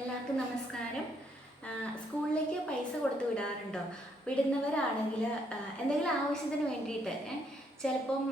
എല്ലാവർക്കും നമസ്കാരം. സ്കൂളിലേക്ക് പൈസ കൊടുത്ത് വിടാറുണ്ടോ? വിടുന്നവരാണെങ്കിൽ എന്തെങ്കിലും ആവശ്യത്തിന് വേണ്ടിയിട്ട് ചിലപ്പം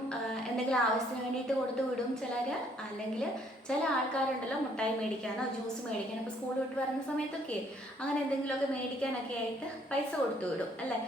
എന്തെങ്കിലും ആവശ്യത്തിന് വേണ്ടിയിട്ട് കൊടുത്ത് വിടും ചിലർ അല്ലെങ്കിൽ ചില ആൾക്കാരുണ്ടല്ലോ മുട്ടായി മേടിക്കാനോ ജ്യൂസ് മേടിക്കാനോ. ഇപ്പോൾ സ്കൂൾ വിട്ട് വരുന്ന സമയത്തൊക്കെ അങ്ങനെ എന്തെങ്കിലുമൊക്കെ മേടിക്കാനൊക്കെ ആയിട്ട് പൈസ കൊടുത്തു വിടും അല്ലേ?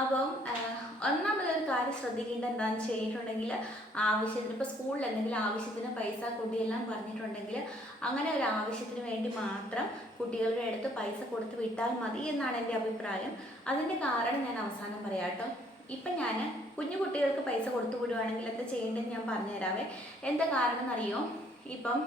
അപ്പം ഒന്നാമത് ഒന്നാമതൊരു കാര്യം ശ്രദ്ധിക്കേണ്ടത് എന്താണെന്ന് ചെയ്തിട്ടുണ്ടെങ്കിൽ ആവശ്യത്തിന് ഇപ്പോൾ സ്കൂളിൽ എന്തെങ്കിലും ആവശ്യത്തിന് പൈസ കുട്ടിയെല്ലാം പറഞ്ഞിട്ടുണ്ടെങ്കിൽ അങ്ങനെ ഒരു ആവശ്യത്തിന് വേണ്ടി മാത്രം കുട്ടികളുടെ അടുത്ത് പൈസ കൊടുത്ത് വിട്ടാൽ മതി എന്നാണ് എന്റെ അഭിപ്രായം. അതിന്റെ കാരണം ഞാൻ അവസാനം പറയാം ഇപ്പം ഞാൻ കുഞ്ഞു കുട്ടികൾക്ക് പൈസ കൊടുത്തു വിടുവാണെങ്കിൽ എന്താ ചെയ്യേണ്ടതെന്ന് ഞാൻ പറഞ്ഞുതരാവേ. എന്താ കാരണം എന്നറിയോ ഇപ്പം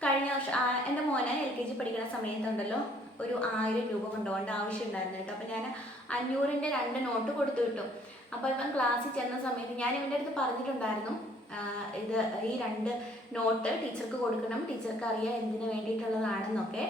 കഴിഞ്ഞ വർഷം എന്റെ മോനെ എൽ കെ ജി പഠിക്കുന്ന സമയത്തുണ്ടല്ലോ ഒരു ആയിരം രൂപ കൊണ്ടുപോകേണ്ട ആവശ്യം ഉണ്ടായിരുന്നു കേട്ടോ അപ്പം ഞാൻ അഞ്ഞൂറിന്റെ രണ്ട് നോട്ട് കൊടുത്തു വിട്ടു അപ്പോൾ ഇവൻ ക്ലാസ്സിൽ ചെന്ന സമയത്ത് ഞാൻ ഇവന്റെ അടുത്ത് പറഞ്ഞിട്ടുണ്ടായിരുന്നു ഇത് ഈ രണ്ട് നോട്ട് ടീച്ചർക്ക് കൊടുക്കണം ടീച്ചർക്ക് അറിയാം എന്തിനു വേണ്ടിയിട്ടുള്ളതാണെന്നൊക്കെ.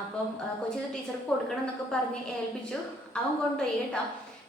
അപ്പം കൊച്ചു ടീച്ചർക്ക് കൊടുക്കണം എന്നൊക്കെ പറഞ്ഞ് ഏൽപ്പിച്ചു. അവൻ കൊണ്ടുപോയി കേട്ടോ.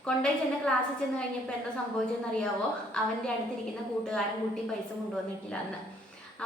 കൊണ്ടുപോയി ചെന്ന് ക്ലാസ്സിൽ ചെന്ന് കഴിഞ്ഞപ്പോൾ എന്താ സംഭവിച്ചതെന്ന് അറിയാവോ അവന്റെ അടുത്തിരിക്കുന്ന കൂട്ടുകാരൻ കുട്ടി പൈസ കൊണ്ടുവന്നിട്ടില്ല അന്ന്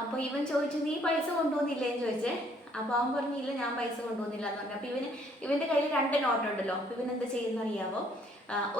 അപ്പോൾ ഇവൻ ചോദിച്ചു നീ പൈസ കൊണ്ടുവന്നില്ലേന്ന് ചോദിച്ചേ. അപ്പോൾ അവൻ പറഞ്ഞു ഇല്ല ഞാൻ പൈസ കൊണ്ടുവന്നില്ല എന്ന് പറഞ്ഞു. അപ്പോൾ ഇവന് ഇവന്റെ കയ്യിൽ രണ്ട് നോട്ട് ഉണ്ടല്ലോ. അപ്പോൾ ഇവൻ എന്താ ചെയ്യുന്ന അറിയാവോ?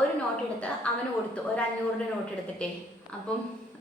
ഒരു നോട്ട് എടുത്ത് അവന് കൊടുത്തു. ഒരു അഞ്ഞൂറിന്റെ നോട്ട് എടുത്തിട്ടേ. അപ്പം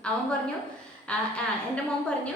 അവൻ പറഞ്ഞു എന്റെ മോൻ പറഞ്ഞു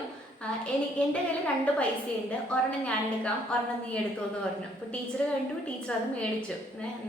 എനിക്ക് എന്റെ കയ്യിൽ രണ്ട് പൈസയുണ്ട്. ഒരെണ്ണം ഞാൻ എടുക്കാം ഒരെണ്ണം നീ എടുത്തു എന്ന് പറഞ്ഞു. അപ്പോൾ ടീച്ചർ കണ്ടു ടീച്ചർ അത് മേടിച്ചു.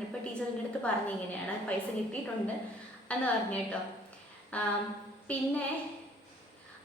ഇപ്പോൾ ടീച്ചറിന്റെ അടുത്ത് പറഞ്ഞു ഇങ്ങനെയാണ് പൈസ കിട്ടിയിട്ടുണ്ട് എന്ന് പറഞ്ഞു കേട്ടോ. പിന്നെ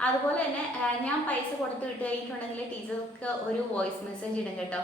അതുപോലെ തന്നെ ഞാൻ പൈസ കൊടുത്തു വിട്ട് കഴിഞ്ഞിട്ടുണ്ടെങ്കിൽ ടീച്ചർക്ക് ഒരു വോയിസ് മെസ്സേജ് ഇടും കേട്ടോ.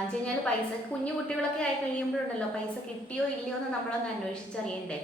വെച്ച് കഴിഞ്ഞാൽ പൈസ കുഞ്ഞു കുട്ടികളൊക്കെ ആയി കഴിയുമ്പോഴുണ്ടല്ലോ പൈസ കിട്ടിയോ ഇല്ലയോ എന്ന് നമ്മളൊന്ന് അന്വേഷിച്ചറിയണ്ടേ.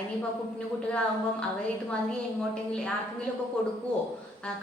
ഇനിയിപ്പോൾ കുഞ്ഞു കുട്ടികളാകുമ്പം അവർ ഇതുമാതിരി എങ്ങോട്ടെങ്കിലും ആർക്കെങ്കിലും ഒക്കെ കൊടുക്കുവോ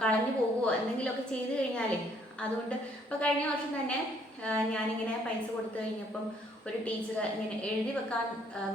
കളഞ്ഞു പോകുവോ എന്തെങ്കിലുമൊക്കെ ചെയ്തു കഴിഞ്ഞാലേ അതുകൊണ്ട് ഇപ്പോൾ കഴിഞ്ഞ വർഷം തന്നെ ഞാനിങ്ങനെ പൈസ കൊടുത്തു കഴിഞ്ഞപ്പം ഒരു ടീച്ചർ ഇങ്ങനെ എഴുതി വെക്കാൻ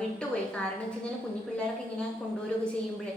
വിട്ടുപോയി. കാരണം വെച്ച് കഴിഞ്ഞാൽ കുഞ്ഞു പിള്ളേരൊക്കെ ഇങ്ങനെ കൊണ്ടുവരികയൊക്കെ ചെയ്യുമ്പോഴേ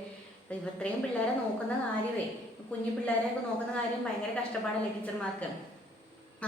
ഇവ ഇത്രയും പിള്ളേരെ നോക്കുന്ന കാര്യമേ കുഞ്ഞു പിള്ളേരെയൊക്കെ നോക്കുന്ന കാര്യം ഭയങ്കര കഷ്ടപ്പാടല്ലേ ടീച്ചർമാർക്ക്?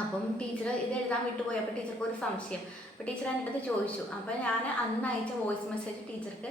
അപ്പം ടീച്ചർ ഇത് എഴുതാൻ വിട്ടുപോയി അപ്പോൾ ടീച്ചർക്ക് ഒരു സംശയം. അപ്പോൾ ടീച്ചർ എന്റെ അടുത്ത് ചോദിച്ചു. അപ്പോൾ ഞാൻ അന്ന് അയച്ച വോയിസ് മെസ്സേജ് ടീച്ചർക്ക്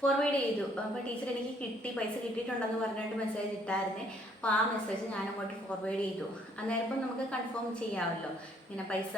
ഫോർവേഡ് ചെയ്തു. അപ്പോൾ ടീച്ചർ എനിക്ക് കിട്ടി പൈസ കിട്ടിയിട്ടുണ്ടെന്ന് പറഞ്ഞിട്ട് മെസ്സേജ് ഇട്ടായിരുന്നേ. അപ്പോൾ ആ മെസ്സേജ് ഞാൻ അങ്ങോട്ട് ഫോർവേഡ് ചെയ്തു. അന്നേരം നമുക്ക് കൺഫേം ചെയ്യാമല്ലോ. ഇങ്ങനെ പൈസ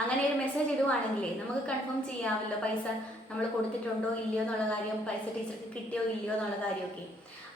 അങ്ങനെ ഒരു മെസ്സേജ് ഇടുവാണെങ്കിലേ നമുക്ക് കൺഫേം ചെയ്യാമല്ലോ പൈസ നമ്മൾ കൊടുത്തിട്ടുണ്ടോ ഇല്ലയോ എന്നുള്ള കാര്യം പൈസ ടീച്ചർക്ക് കിട്ടിയോ ഇല്ലയോ എന്നുള്ള കാര്യമൊക്കെ.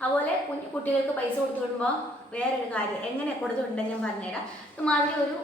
അതുപോലെ കുഞ്ഞു കുട്ടികൾക്ക് പൈസ കൊടുത്തു വിടുമ്പോൾ വേറൊരു കാര്യം എങ്ങനെ കൊടുത്തുണ്ടെന്ന് ഞാൻ പറഞ്ഞുതരാം. ഇതുമാതിരി ഒരു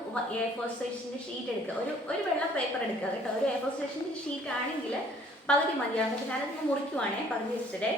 എ ഫോർ സ്റ്റേഷന്റെ ഷീറ്റ് എടുക്കുക ഒരു ഒരു വെള്ള പേപ്പർ എടുക്കുക കേട്ടോ. ഒരു എ ഫോർ സ്റ്റേഷന്റെ ഷീറ്റ് ആണെങ്കിൽ പകുതി മതിയാകും പക്ഷെ ഞാനത് മുറിക്കുവാണേ പകുതി വെച്ചിട്ട്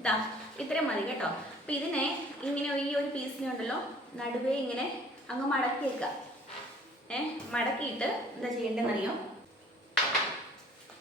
ഇതാ ഇത്രയും മതി കേട്ടോ. അപ്പം ഇതിനെ ഇങ്ങനെ ഈ ഒരു പീസിനെ ഉണ്ടല്ലോ നടുവേ ഇങ്ങനെ അങ്ങ് മടക്കി വെക്കുക ഏ മടക്കിയിട്ട് എന്താ ചെയ്യേണ്ടതെന്നറിയോ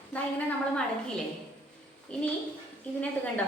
ഇതാ ഇങ്ങനെ നമ്മൾ മടക്കിയില്ലേ? ഇനി ഇതിനെ കണ്ടോ?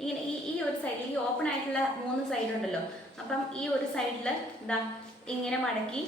ഇങ്ങനെ ഈ ഈ ഒരു സൈഡിൽ ഈ ഓപ്പൺ ആയിട്ടുള്ള മൂന്ന് സൈഡ് ഉണ്ടല്ലോ. അപ്പം ഈ ഒരു സൈഡിൽ ഇതാ ഇങ്ങനെ മടക്കി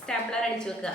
സ്റ്റാപ്ലർ അടിച്ചു വെക്കുക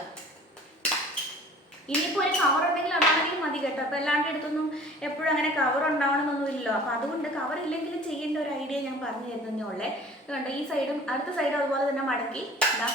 ഇനിയിപ്പോൾ ഒരു കവർ ഉണ്ടെങ്കിൽ അതാണെങ്കിലും മതി കേട്ടോ. അപ്പോൾ എല്ലാവരുടെ അടുത്തൊന്നും എപ്പോഴും അങ്ങനെ കവർ ഉണ്ടാവണമെന്നൊന്നും ഇല്ലല്ലോ അപ്പോൾ അതുകൊണ്ട് കവർ ഇല്ലെങ്കിലും ചെയ്യേണ്ട ഒരു ഐഡിയ ഞാൻ പറഞ്ഞു തരുന്നതേ ഉള്ളേ കണ്ടോ ഈ സൈഡും അടുത്ത സൈഡും അതുപോലെ തന്നെ മടക്കി എന്താ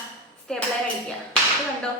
സ്റ്റേബിളായി അടിക്കുക. ഇത് കണ്ടോ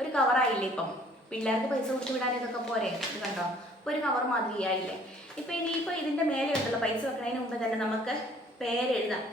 ഒരു കവറായില്ലേ ഇപ്പം? പിള്ളേർക്ക് പൈസ കൊടുത്ത് വിടാൻ ഇതൊക്കെ പോരെ? ഇത് കണ്ടോ അപ്പോൾ ഒരു കവർ മാതിരിയായില്ലേ ഇപ്പം ഇനിയിപ്പോൾ ഇതിന്റെ മേലെ ഉണ്ടല്ലോ പൈസ വെക്കുന്നതിന് മുമ്പ് തന്നെ നമുക്ക് പേരെഴുതാം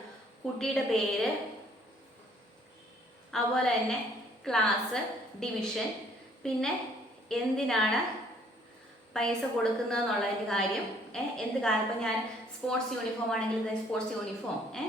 കുട്ടിയുടെ പേര് അതുപോലെ തന്നെ ക്ലാസ് ഡിവിഷൻ പിന്നെ എന്തിനാണ് പൈസ കൊടുക്കുന്നത് എന്നുള്ളതിന്റെ കാര്യം എന്ത് കാര്യം ഇപ്പം ഞാൻ സ്പോർട്സ് യൂണിഫോം ആണെങ്കിൽ ഇത് സ്പോർട്സ് യൂണിഫോം ഏ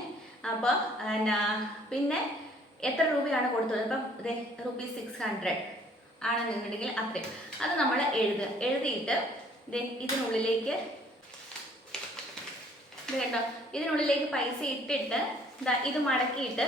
അപ്പോൾ എന്നാ പിന്നെ എത്ര രൂപയാണ് കൊടുത്തത്? ഇപ്പം ഇതേ റുപ്പീസ് സിക്സ് ഹൺഡ്രഡ് ആണെന്നുണ്ടെങ്കിൽ അത്രയും. അത് നമ്മൾ എഴുതുക എഴുതിയിട്ട് ദേ ഇതിനുള്ളിലേക്ക് ഇത് കേട്ടോ ഇതിനുള്ളിലേക്ക് പൈസ ഇട്ടിട്ട് എന്താ ഇത് മടക്കിയിട്ട്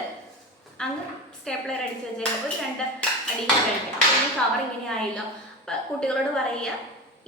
അങ്ങ് സ്റ്റേപ്ലർ അടിച്ച് വെച്ചേക്കാം. ഒരു രണ്ട് അടിക്കാൻ കഴിക്കാം അപ്പോൾ കവർ ഇങ്ങനെ ആയല്ലോ. അപ്പം കുട്ടികളോട് പറയുക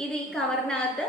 ഇത് ഈ കവറിനകത്ത്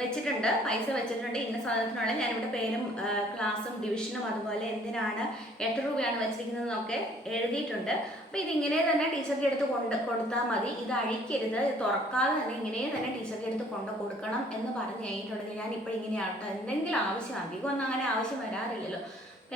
വെച്ചിട്ടുണ്ട് പൈസ വെച്ചിട്ടുണ്ട് ഇന്ന സാധനത്തിനുള്ള ഞാനിവിടെ പേരും ക്ലാസും ക്ലാസ്സും ഡിവിഷനും അതുപോലെ എന്തിനാണ് എത്ര രൂപയാണ് വെച്ചിരിക്കുന്നതെന്നൊക്കെ എഴുതിയിട്ടുണ്ട്. അപ്പോൾ ഇതിങ്ങനെ തന്നെ ടീച്ചറുടെ അടുത്ത് കൊണ്ട് കൊടുത്താൽ മതി. ഇത് അഴിക്കരുത് തുറക്കാതെ തന്നെ ഇങ്ങനെ തന്നെ ടീച്ചറുടെ അടുത്ത് കൊണ്ട് കൊടുക്കണം എന്ന് പറഞ്ഞു കഴിഞ്ഞിട്ടുണ്ടെങ്കിൽ ഞാൻ ഇപ്പോൾ ഇങ്ങനെയാട്ടോ എന്തെങ്കിലും ആവശ്യം അധികം ഒന്നും അങ്ങനെ ആവശ്യം വരാറില്ലല്ലോ.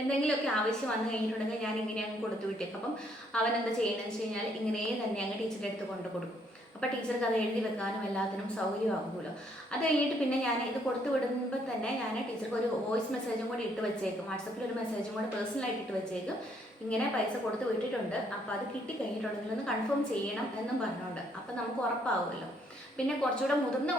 എന്തെങ്കിലുമൊക്കെ ആവശ്യം വന്നു കഴിഞ്ഞിട്ടുണ്ടെങ്കിൽ ഞാൻ ഇങ്ങനെ അങ്ങ് കൊടുത്തു വിട്ടേക്കും. അപ്പം അവൻ എന്താ ചെയ്യണമെന്ന് വെച്ച് കഴിഞ്ഞാൽ ഇങ്ങനെ തന്നെ അങ്ങ് ടീച്ചറുടെ അടുത്ത് കൊണ്ട് കൊടുക്കും. അപ്പോൾ ടീച്ചർക്ക് അത് എഴുതി വെക്കാനും എല്ലാത്തിനും സൗകര്യമാകുമല്ലോ. അത് കഴിഞ്ഞിട്ട് പിന്നെ ഞാൻ ഇത് കൊടുത്തു വിടുമ്പോൾ തന്നെ ഞാൻ ടീച്ചർക്ക് ഒരു വോയിസ് മെസ്സേജും കൂടി ഇട്ട് വെച്ചേക്കും. വാട്സപ്പിൽ ഒരു മെസ്സേജും കൂടി പേഴ്സണലായിട്ട് ഇട്ട് വെച്ചേക്കും. ഇങ്ങനെ പൈസ കൊടുത്ത് വിട്ടിട്ടുണ്ട്. അപ്പോൾ അത് കിട്ടി കഴിഞ്ഞിട്ടുണ്ടെങ്കിൽ ഒന്ന് കൺഫേം ചെയ്യണം എന്നും പറഞ്ഞുകൊണ്ട് അപ്പം നമുക്ക് ഉറപ്പാവുമല്ലോ. പിന്നെ കുറച്ചുകൂടെ മുതിർന്ന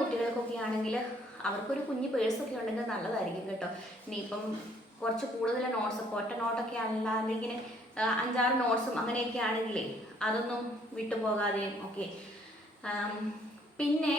കുട്ടികൾക്കൊക്കെ ആണെങ്കിൽ അവർക്കൊരു കുഞ്ഞ് പേഴ്സൊക്കെ ഉണ്ടെങ്കിൽ നല്ലതായിരിക്കും കേട്ടോ. ഇനിയിപ്പം കുറച്ച് കൂടുതൽ നോട്ട്സ് ഒറ്റ നോട്ടൊക്കെ അല്ലാതെ ഇങ്ങനെ അഞ്ചാറ് നോട്ട്സും അങ്ങനെയൊക്കെ ആണെങ്കിലേ അതൊന്നും വിട്ടുപോകാതെയും ഒക്കെ പിന്നെ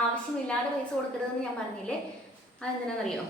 ആവശ്യമില്ലാതെ പൈസ കൊടുക്കരുതെന്ന് ഞാൻ പറഞ്ഞില്ലേ? അതെന്തിനാണെന്നറിയോ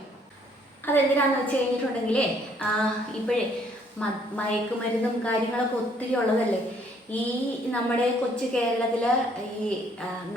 അതെന്തിനാന്ന് വെച്ച് കഴിഞ്ഞിട്ടുണ്ടെങ്കിലേ ഇപ്പോഴേ മയക്കുമരുന്നും കാര്യങ്ങളൊക്കെ ഒത്തിരി ഉള്ളതല്ലേ? ഈ നമ്മുടെ കൊച്ചു കേരളത്തിൽ ഈ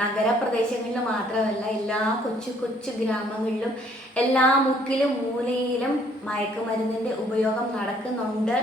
നഗരപ്രദേശങ്ങളിൽ മാത്രമല്ല എല്ലാ കൊച്ചു കൊച്ചു ഗ്രാമങ്ങളിലും എല്ലാ മുക്കിലും മൂലയിലും മയക്കുമരുന്നിന്റെ ഉപയോഗം നടക്കുന്നുണ്ട്.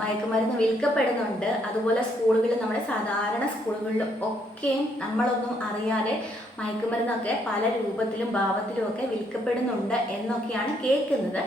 മയക്കുമരുന്ന് വിൽക്കപ്പെടുന്നുണ്ട്. അതുപോലെ സ്കൂളുകളിൽ നമ്മുടെ സാധാരണ സ്കൂളുകളിലും ഒക്കെയും നമ്മളൊന്നും അറിയാതെ മയക്കുമരുന്നൊക്കെ പല രൂപത്തിലും ഭാവത്തിലും ഒക്കെ വിൽക്കപ്പെടുന്നുണ്ട് എന്നൊക്കെയാണ് കേൾക്കുന്നത്.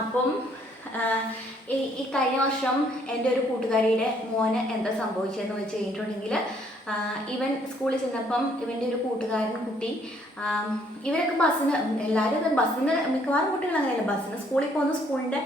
അപ്പം ഈ ഈ കഴിഞ്ഞ വർഷം എന്റെ ഒരു കൂട്ടുകാരിയുടെ മോന് എന്താ സംഭവിച്ചതെന്ന് വെച്ച് കഴിഞ്ഞിട്ടുണ്ടെങ്കിൽ ഇവൻ സ്കൂളിൽ ചെന്നപ്പം ഇവന്റെ ഒരു കൂട്ടുകാരൻ കുട്ടി ഇവരൊക്കെ ബസ്സിന് എല്ലാവരും ബസ്സിന് മിക്കവാറും കുട്ടികൾ അങ്ങനെയല്ല. ബസ്സിന് സ്കൂളിൽ പോകുന്ന സ്കൂളിന്റെ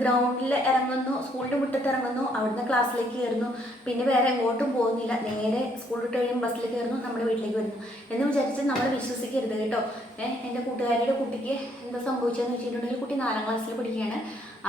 ഗ്രൗണ്ടിൽ ഇറങ്ങുന്നു സ്കൂളിന്റെ മുറ്റത്ത് ഇറങ്ങുന്നു അവിടുന്ന് ക്ലാസ്സിലേക്ക് കയറുന്നു. പിന്നെ വേറെ എങ്ങോട്ടും പോകുന്നില്ല. നേരെ സ്കൂൾ വിട്ട് കഴിയുമ്പോൾ ബസ്സിൽ കയറുന്നു നമ്മുടെ വീട്ടിലേക്ക് വരുന്നു. എന്ന് വിചാരിച്ച് നമ്മൾ വിശ്വസിക്കരുത് കേട്ടോ. ഏഹ് എന്റെ കൂട്ടുകാരിയുടെ കുട്ടിക്ക് എന്താ സംഭവിച്ചതെന്ന് വെച്ചിട്ടുണ്ടെങ്കിൽ കുട്ടി നാലാം ക്ലാസ്സിൽ പഠിക്കുകയാണ്.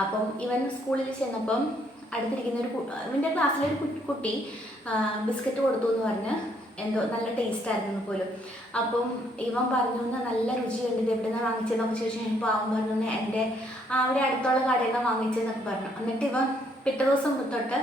അപ്പം ഇവൻ സ്കൂളിൽ ചെന്നപ്പം അടുത്തിരിക്കുന്ന ഒരു ഇവന്റെ ക്ലാസ്സിലെ ഒരു കുട്ടി ബിസ്ക്കറ്റ് കൊടുത്തു എന്ന് പറഞ്ഞ് എന്തോ നല്ല ടേസ്റ്റ് ആയിരുന്നു പോലും. അപ്പം ഇവൻ പറഞ്ഞു തന്നെ നല്ല രുചിയുണ്ട് ഇത് എവിടെ നിന്ന് വാങ്ങിച്ചതെന്നൊക്കെ ചോദിച്ചു കഴിഞ്ഞപ്പോൾ അവൻ പറഞ്ഞു തന്നെ എന്റെ അവിടെ അടുത്തുള്ള കടയിൽ നിന്ന് വാങ്ങിച്ചതെന്നൊക്കെ പറഞ്ഞു. എന്നിട്ട് ഇവൻ പിറ്റേ ദിവസം തൊട്ട്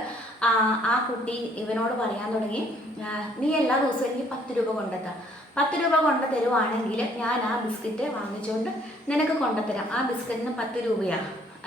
ആ കുട്ടി ഇവനോട് പറയാൻ തുടങ്ങി നീ എല്ലാ ദിവസവും എനിക്ക് പത്ത് രൂപ കൊണ്ടെത്താം പത്ത് രൂപ കൊണ്ടു തരുവാണെങ്കിൽ ഞാൻ ആ ബിസ്ക്കറ്റ് വാങ്ങിച്ചുകൊണ്ട് നിനക്ക് കൊണ്ടുതരാം ആ ബിസ്ക്കറ്റിന് പത്ത് രൂപയാ.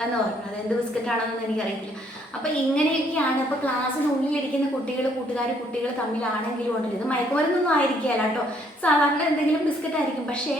എന്ന് പറഞ്ഞു അത് എന്ത് ബിസ്ക്കറ്റാണെന്നൊന്നും എനിക്കറിയില്ല അപ്പോൾ ഇങ്ങനെയൊക്കെയാണ് ഇപ്പോൾ ക്ലാസ്സിനുള്ളിലിരിക്കുന്ന കുട്ടികൾ കൂട്ടുകാർ കുട്ടികൾ തമ്മിലാണെങ്കിലും ഉണ്ടല്ലോ. ഇത് മയക്കുമരുന്നൊന്നും ആയിരിക്കുകയല്ല കേട്ടോ. സാധാരണ എന്തെങ്കിലും ബിസ്ക്കറ്റ് ആയിരിക്കും പക്ഷേ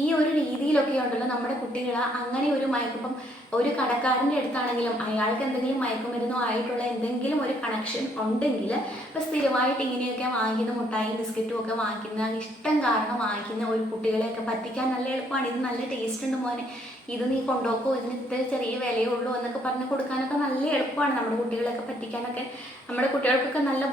ഈ ഒരു രീതിയിലൊക്കെ ഉണ്ടല്ലോ നമ്മുടെ കുട്ടികൾ അങ്ങനെ ഒരു മയക്കിപ്പം ഒരു കടക്കാരന്റെ അടുത്താണെങ്കിലും അയാൾക്ക് എന്തെങ്കിലും മയക്കുമരുന്നോ ആയിട്ടുള്ള എന്തെങ്കിലും ഒരു കണക്ഷൻ ഉണ്ടെങ്കിൽ ഇപ്പം സ്ഥിരമായിട്ട് ഇങ്ങനെയൊക്കെ വാങ്ങിക്കുന്ന മുട്ടായി ബിസ്ക്കറ്റും ഒക്കെ വാങ്ങിക്കുന്ന ഇഷ്ടം കാരണം വാങ്ങിക്കുന്ന ഒരു കുട്ടികളെയൊക്കെ പറ്റിക്കാൻ നല്ല എളുപ്പമാണ്. ഇത് നല്ല ടേസ്റ്റ് ഉണ്ട് മോനെ. ഇത് നീ കൊണ്ടുപോക്കോ ഇതിന് ഇത്ര ചെറിയ വിലയേ ഉള്ളൂ എന്നൊക്കെ പറഞ്ഞ് കൊടുക്കാനൊക്കെ നല്ല എളുപ്പമാണ് നമ്മുടെ കുട്ടികളെയൊക്കെ പറ്റിക്കാനൊക്കെ. നമ്മുടെ കുട്ടികൾക്കൊക്കെ നല്ല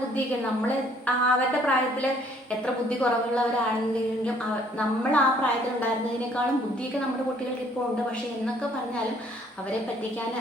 ബുദ്ധിയൊക്കെ. നമ്മൾ അവരുടെ പ്രായത്തിൽ എത്ര ബുദ്ധി കുറവുള്ളവരാണെങ്കിലും നമ്മൾ ആ പ്രായത്തിൽ ഉണ്ടായിരുന്നതിനേക്കാളും ബുദ്ധിയൊക്കെ നമ്മുടെ കുട്ടികൾക്ക് ഇപ്പോൾ ഉണ്ട്. പക്ഷേ എന്നൊക്കെ പറഞ്ഞാലും അവരെ പറ്റിക്കാൻ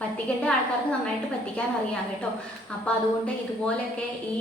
പറ്റിക്കേണ്ട ആൾക്കാർക്ക് നന്നായിട്ട് പറ്റിക്കാൻ അറിയാം കേട്ടോ. അപ്പോൾ അതുകൊണ്ട് ഇതുപോലെയൊക്കെ ഈ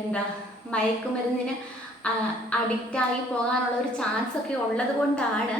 എന്താ മയക്കുമരുന്നിന് അഡിക്റ്റായി പോകാനുള്ള ഒരു ചാൻസ് ഒക്കെ ഉള്ളത് കൊണ്ടാണ്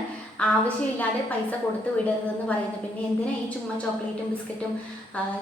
ആവശ്യമില്ലാതെ പൈസ കൊടുത്ത് വിടരുതെന്ന് പറയുന്നത്. പിന്നെ എന്തിനാ ഈ ചുമ്മാ ചോക്ലേറ്റും ബിസ്ക്കറ്റും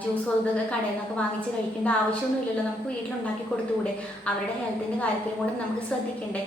ജ്യൂസും ഇതൊക്കെ കടയിൽ നിന്നൊക്കെ വാങ്ങിച്ച് കഴിക്കേണ്ട ആവശ്യമൊന്നുമില്ലല്ലോ. നമുക്ക് വീട്ടിലുണ്ടാക്കി കൊടുത്തുകൂടെ? അവരുടെ ഹെൽത്തിന്റെ കാര്യത്തിലും കൂടെ നമുക്ക് ശ്രദ്ധിക്കണ്ടേ?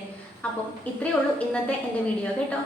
അപ്പം ഇത്രയേ ഉള്ളൂ ഇന്നത്തെ എന്റെ വീഡിയോ കേട്ടോ.